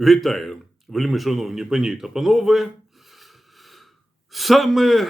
Вітаю, вельми шановні пані та панове. Саме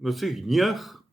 на цих днях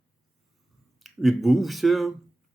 відбувся,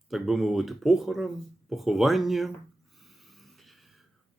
так би мовити, похорон, поховання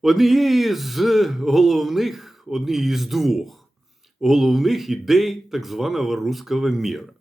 однієї з головних, однієї з двох головних ідей так званого руського міра.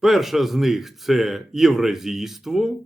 Перша з них це євразійство,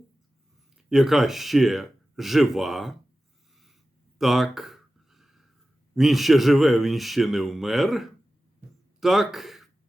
яка ще жива. Так, він ще живе, він ще не вмер. Так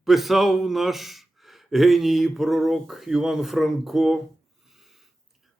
писав наш геній пророк Іван Франко.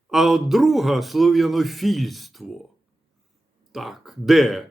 А от друга слов'янофільство, так, де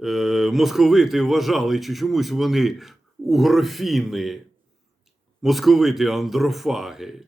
е, московити вважали, чи чомусь вони угрофіни, московити андрофаги,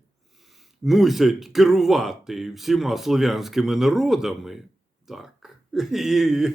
мусять керувати всіма слов'янськими народами. Так. І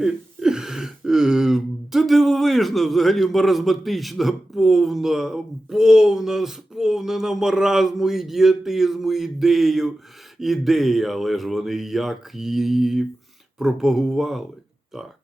це дивовижно, взагалі маразматична, повна, повна, сповнена маразму, ідіотизму, ідею, ідея, але ж вони як її пропагували. Так.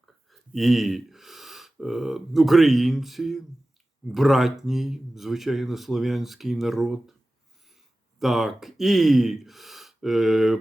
І е, українці, братній, звичайно, слов'янський народ. Так, і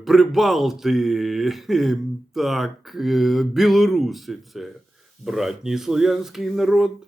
Прибалти, так, е, білоруси це братній слов'янський народ.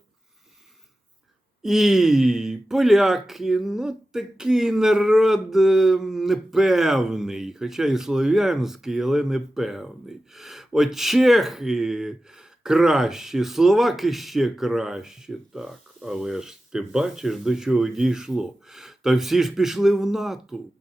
І поляки, ну такий народ е, непевний, хоча і слов'янський, але непевний. От чехи кращі, словаки ще краще, так. Але ж ти бачиш, до чого дійшло. Та всі ж пішли в НАТО.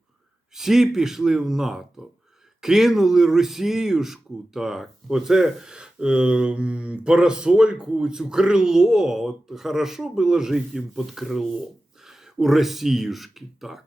Всі пішли в НАТО. Кинули Росіюшку, так. Оце е, парасольку, цю крило. От хорошо було жити їм під крилом. У Росіюшки, так.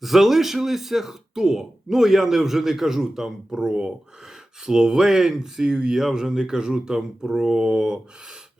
Залишилися хто? Ну, я не, вже не кажу там про словенців, я вже не кажу там про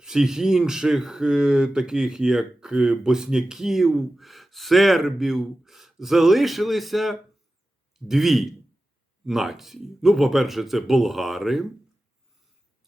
всіх інших, е, таких як е, босняків, сербів. Залишилися дві нації. Ну, по-перше, це болгари,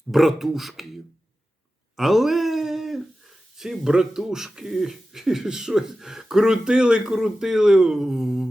братушки. Але ці братушки щось крутили, крутили,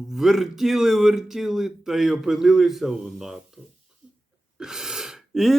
вертіли, вертіли та й опинилися в НАТО. І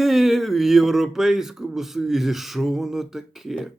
в Європейському Союзі, що воно таке?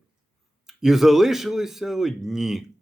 І залишилися одні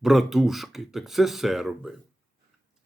братушки, так це серби.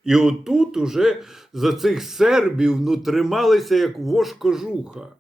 І отут уже за цих сербів ну, трималися як вож кожуха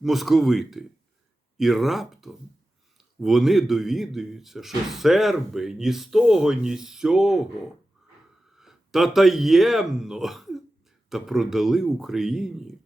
московити. І раптом вони довідуються, що серби ні з того, ні з цього, та таємно та продали Україні.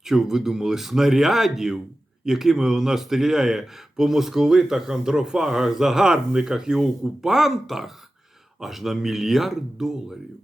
Що ви думали, снарядів, якими вона стріляє по московитах, андрофагах, загарбниках і окупантах, аж на мільярд доларів.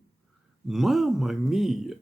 Мама мія,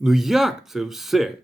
ну як це все?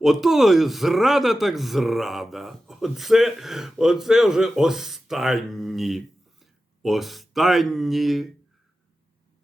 Ото зрада так зрада. Оце, оце вже останні. Останні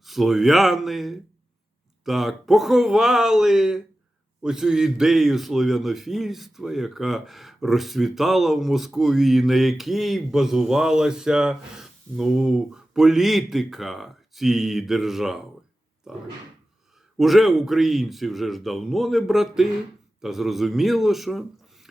слов'яни так поховали оцю ідею слов'янофільства, яка розцвітала в Московії, на якій базувалася ну, політика цієї держави. Так. Уже українці вже ж давно не брати, та зрозуміло, що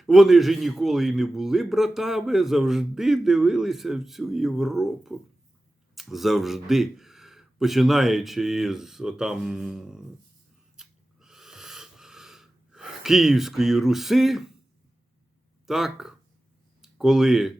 вони ж ніколи і не були братами, завжди дивилися в цю Європу. Завжди. Починаючи із отам Київської Руси, так, коли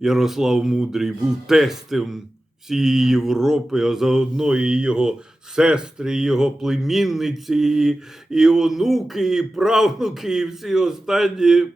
Ярослав Мудрий був тестем всієї Європи, а заодно і його сестри, і його племінниці, і, і онуки, і правнуки, і всі останні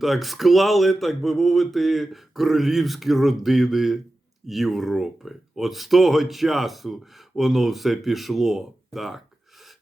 так склали, так би мовити, королівські родини Європи. От з того часу воно все пішло. так.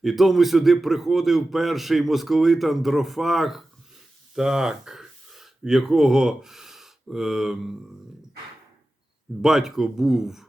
І тому сюди приходив перший московит Андрофаг, так, в якого е, батько був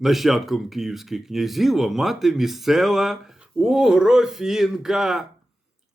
нащадком київських князів, а мати місцева угрофінка.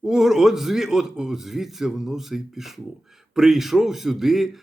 У- От, зві, от, от звідси воно все й пішло. Прийшов сюди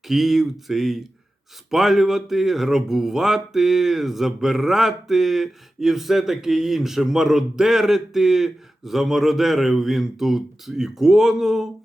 Київ цей спалювати, грабувати, забирати і все таке інше, мародерити. Замародерив він тут ікону,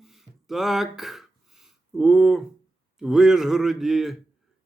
так, у Вишгороді,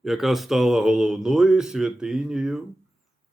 яка стала головною святинею.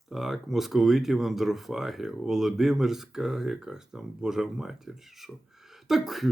Так, московитів Андрофагів, Володимирська, якась там Божа матір. чи Що. Так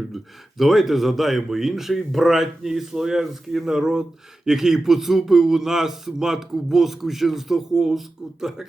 давайте задаємо інший братній слов'янський народ, який поцупив у нас матку Боску Ченстоховську. Так.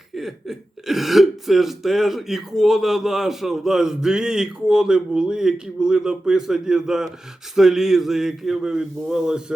Це ж теж ікона наша. У нас дві ікони були, які були написані на столі, за якими відбувалася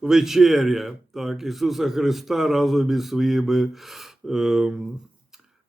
вечеря. Так, Ісуса Христа разом із своїми, ем,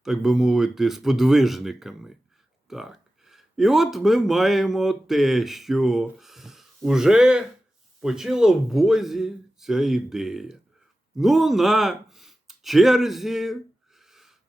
так би мовити, сподвижниками. Так. І от ми маємо те, що вже почала в Бозі ця ідея. Ну, на черзі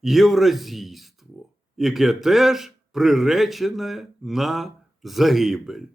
євразійство, яке теж приречене на загибель.